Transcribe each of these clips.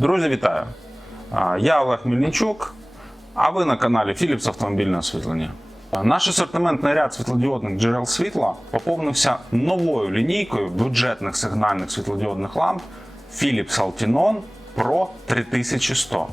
Друзі, вітаю! Я Олег Мельничук, а ви на каналі Philips Автомобільне освітлення. Наш асортиментний ряд світлодіодних джерел світла поповнився новою лінійкою бюджетних сигнальних світлодіодних ламп Philips Altinon Pro 3100.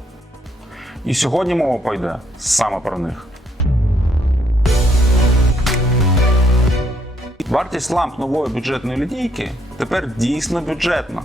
І сьогодні мова пойде саме про них. Вартість ламп нової бюджетної лінійки тепер дійсно бюджетна.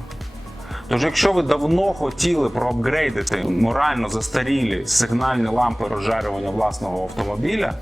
Тож, якщо ви давно хотіли проапгрейдити морально застарілі сигнальні лампи розжарювання власного автомобіля,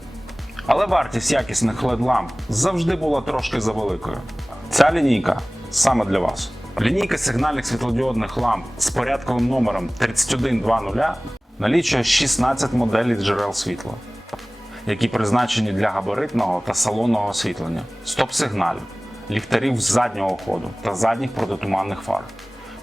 але вартість якісних led ламп завжди була трошки завеликою. Ця лінійка саме для вас. Лінійка сигнальних світлодіодних ламп з порядковим номером 3120 налічує 16 моделей джерел світла, які призначені для габаритного та салонного освітлення, стоп-сигналів, ліхтарів заднього ходу та задніх протитуманних фар,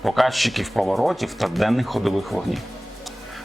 показчиків поворотів та денних ходових вогнів.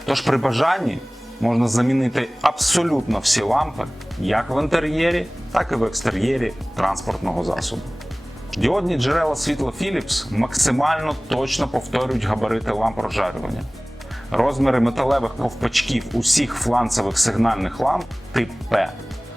Тож при бажанні можна замінити абсолютно всі лампи як в інтер'єрі, так і в екстер'єрі транспортного засобу. Діодні джерела світла Philips максимально точно повторюють габарити ламп розжарювання. Розміри металевих ковпачків усіх фланцевих сигнальних ламп тип П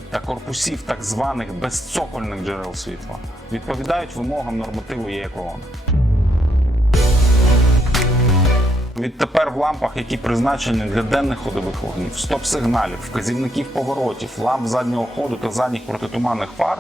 та корпусів так званих безцокольних джерел світла відповідають вимогам нормативу ЄКОН. Відтепер в лампах, які призначені для денних ходових вогнів, стоп-сигналів, вказівників поворотів, ламп заднього ходу та задніх протитуманних фар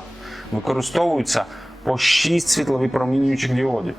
використовуються по 6 світлові промінюючих діодів,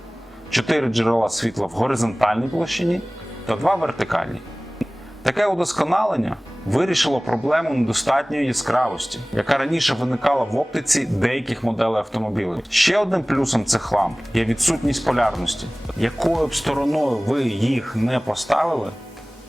4 джерела світла в горизонтальній площині та 2 вертикальні. Таке удосконалення вирішило проблему недостатньої яскравості, яка раніше виникала в оптиці деяких моделей автомобілів. Ще одним плюсом цих ламп є відсутність полярності. Якою б стороною ви їх не поставили,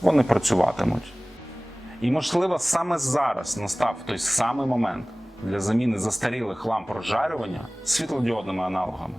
вони працюватимуть. І можливо саме зараз настав той самий момент для заміни застарілих ламп розжарювання світлодіодними аналогами.